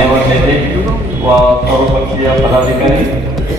मान्यवर नेते व सर्वपक्षीय पदाधिकारी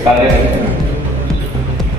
कार्यकर्ते.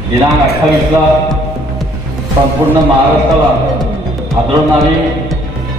दिनांक अठ्ठावीसला संपूर्ण महाराष्ट्राला हादरवणारी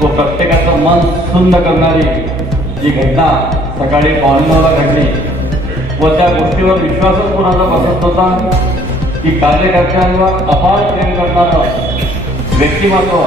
व प्रत्येकाचं मन सुंद करणारी जी घटना सकाळी पावणेनऊला घडली व त्या गोष्टीवर विश्वासच कोणाचा बसत होता की कार्यकर्त्यांवर अपार प्रेम करणारं व्यक्तिमत्व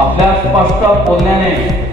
आपल्या स्पष्ट बोलण्याने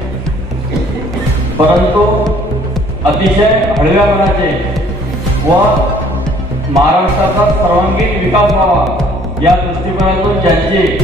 परंतु अतिशय हळव्या मनाचे व महाराष्ट्राचा सर्वांगीण विकास व्हावा या दृष्टिकोनातून ज्यांची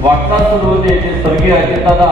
वाटचाल सुरू होते ते स्वर्गीय अजितदादा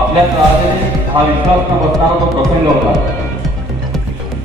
आपल्या राहतेने हा विश्वास न बसणारा तो प्रसंग होता.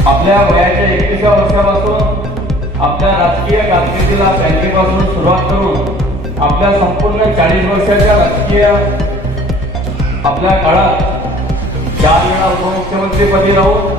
आपल्या वयाच्या एकविसाव्या वर्षापासून आपल्या राजकीय कारकिर्दीला बँकेपासून सुरुवात करून आपल्या संपूर्ण चाळीस वर्षाच्या राजकीय आपल्या काळात चार वेळा उपमुख्यमंत्रीपदी राहून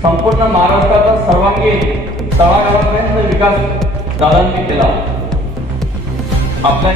संपूर्ण महाराष्ट्राचा सर्वांगीण तळागाळापर्यंत विकास दादांनी केला. आपल्या